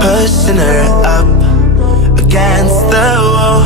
pushing her up against the wall.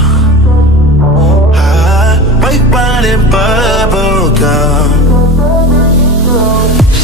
White wine and bubble gum.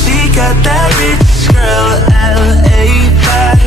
She got that rich girl LA vibe.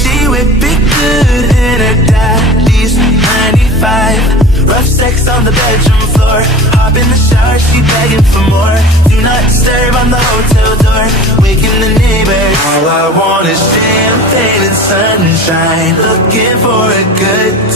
She would be good in her daddy's 95. Rough sex on the bedroom floor. Hop in the shower, she begging for more. Do not disturb on the hotel door. Waking the neighbors. All I want is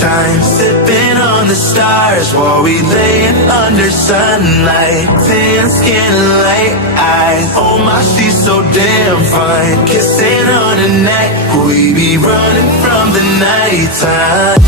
time. Sipping on the stars while we laying under sunlight. Tan skin light eyes. Oh my, she's so damn fine. Kissing on her neck We be running from the nighttime.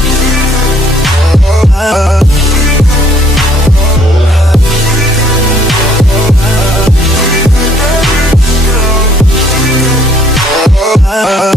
I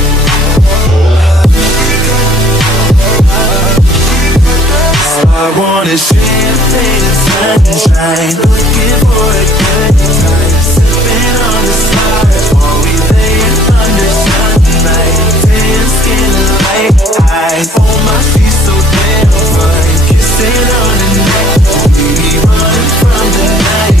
want is champagne and sunshine. Looking for a good time Sipping on the stars While we laying under sunlight. Tan skin light eyes. Oh my, she's so damn fine. Kissing on her neck. Baby, running from the night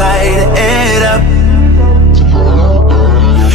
Light it up.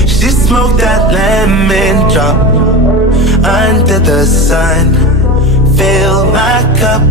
She smoked that lemon drop Under the sun fill my cup.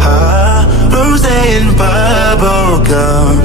Ah, Rosé and bubble gum.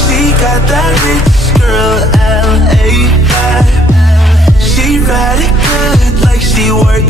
She got that rich girl L.A. vibe She ride it good like she work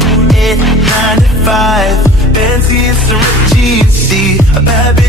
it 9 to 5 Fancy and some jeans She a bad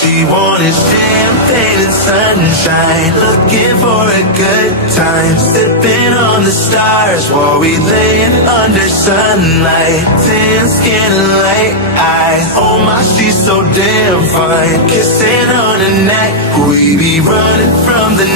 she want is champagne and sunshine Looking for a good time. Sipping on the stars While we laying under sunlight. Tan skin and light eyes. Oh my, she's so damn fine. Kissing on her neck We be running from the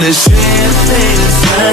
Want is champagne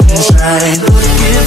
and sunshine